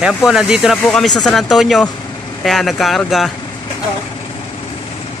Ayan po, nandito na po kami sa San Antonio. Ayan, nagkakarga.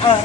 Ah.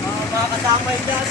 Mga mga katamay dyan.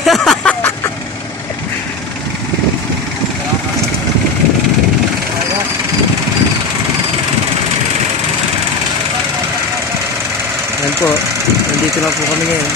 Ayan po, nandito na po kami ngayon.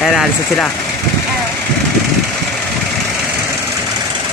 Ayan, alis na sila.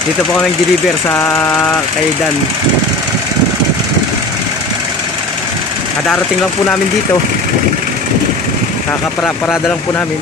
Dito po kami deliver sa kay Dan. Kadarating lang po namin dito. Kakapara-parada lang po namin.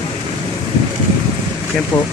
Yan po.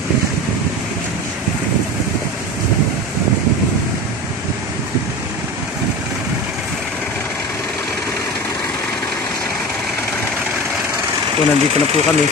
Po, nandito na po kami.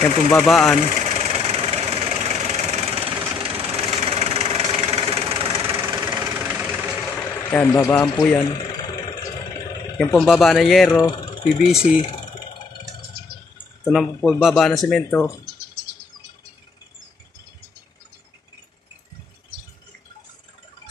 Yan pong babaan. Yan, babaan po yan. Yan pong baba ng yero, PVC. Ito na po baba ng semento.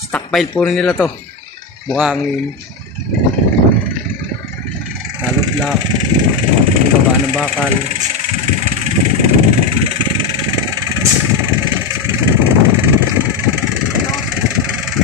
Stockpile po nila to. Buhangin. Halo block. Baba ng bakal.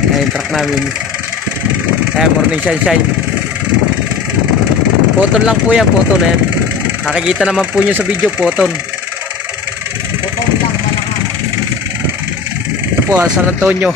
Ayan yung truck namin. Ayan, morning sunshine. Photon lang po yan, photon yan. Nakikita naman po nyo sa video, photon. Bukong lang malangan. Ito po, San Antonio.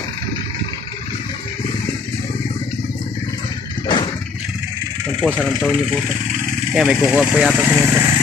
Ito po, San Antonio po. Ayan, may kukuha po yata sa nito.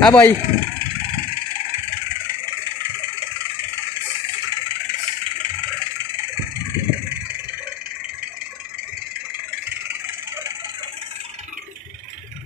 Ah, boy.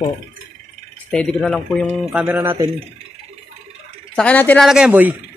po. Steady ko na lang po yung camera natin. Saan natin lalagay yan, boy?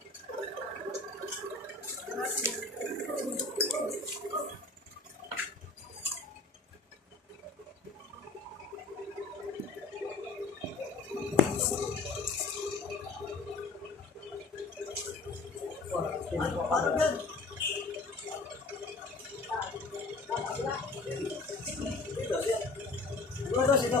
Ano dos ito?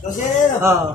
Dos yan yan. Ah,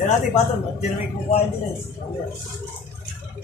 Yan natin patol. Hindi na may kukuhain din. Mamaya.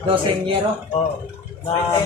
doseng yero. Oo. Na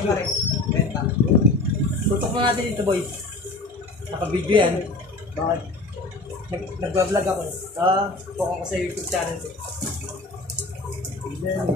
Benta. Tutok na natin dito, boy. Naka-video yan. Bakit? Nag Nagbablog ako. Ah, Tutok ako sa YouTube channel ko. yan.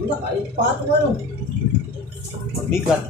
Yun na, kahit pato ano. Mabigat.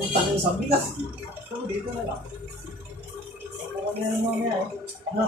Ang tanong sa bigas. So, dito na lang. Ako kami na lang mamaya eh. Na,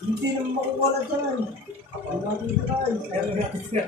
hindi naman makukuha dyan. Ako natin dito tayo. Pero gratis ka.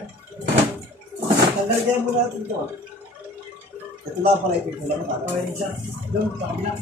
Tanggalin mo natin ito. Ito lang pala ito. Ito lang ito. Ito lang siya. Doon, sa kabila.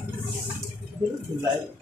Doon, doon live.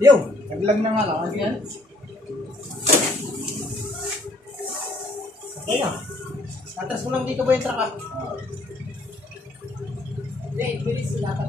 Yo, naglag na nga lang. Ano? Okay na. Atras mo lang dito ba yung truck ah? Hindi, bilis sila ka.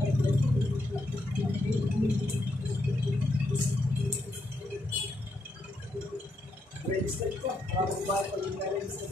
Register ko. Parang ba ito yung register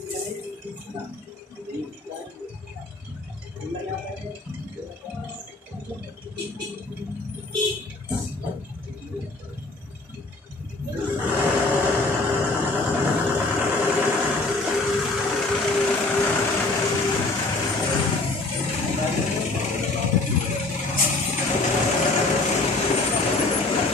Hindi.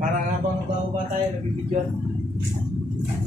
Parang habang ba tayo, nabibidyon.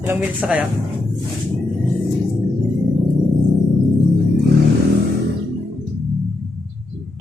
Ilang minutes na kaya?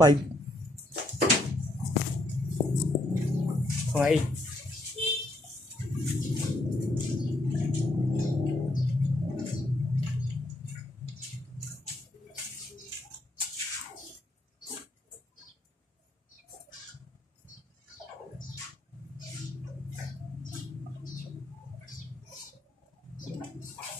Five. Mga eight.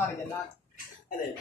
Lahat? Alin?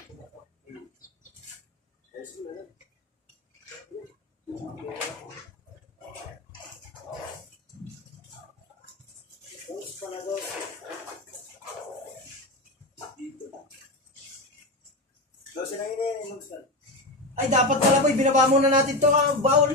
Ay, dapat pala boy, binaba muna natin to ah, bawal.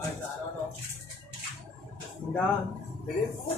Ay, ano, ano? Hindi. Dali po.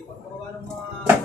Ipagpagawa ng mga...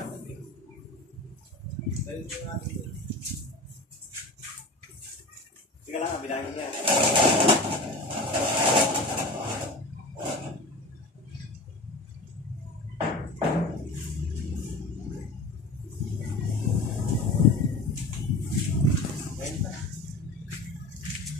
Sige lang, bilangin niya.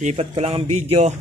Lipat ko lang ang video.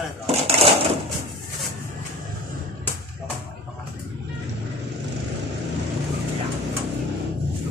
Ano to?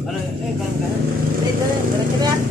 Ano, eh, ganun, ganun. Eh, ganun, ganun ka na yan.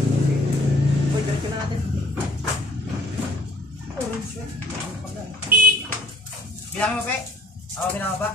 Boy, ganun ka na natin. Orange yun. Bilang mo, pe? Ako bilang mo ba?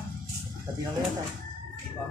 Sabi lang. Diba?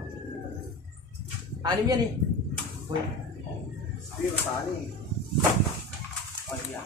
Anim yan eh. Boy. Hindi, masali eh. O, hindi ah.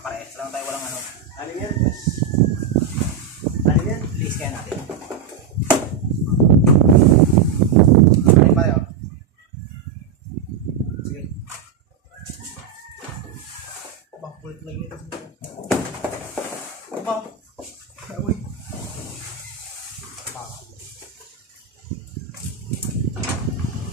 Parehas lang tayo, walang ano. Anim yan? Anim yan? Please kaya natin.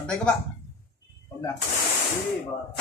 Pantay ka ba? Huwag na. Hindi ba?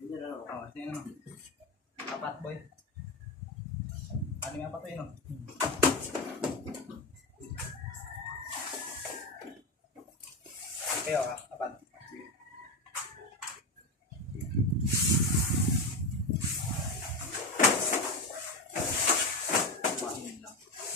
Hindi na lang. Oo, tingnan mo. Apat boy. Nga pa tayo no? Kayo ah, apat.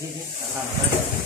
Hindi, nakasama tayo.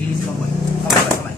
Ilis ka boy. Kamay ba kamay?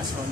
Talas ko.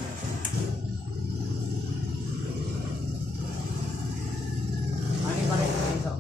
Ano pa rin ito?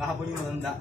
Kahapon yung maganda.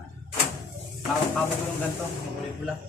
Kahapon ko yung ganito, makulay pula.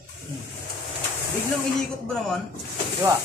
Biglang inikot ba naman? Diba?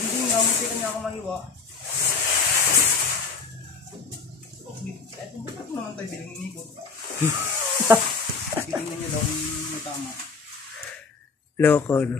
Hindi nga, makita niya ako mahiwa. Oh, eh, kung bakit naman tayo bilang inikot? titingnan nyo daw kung tama. Loko, no?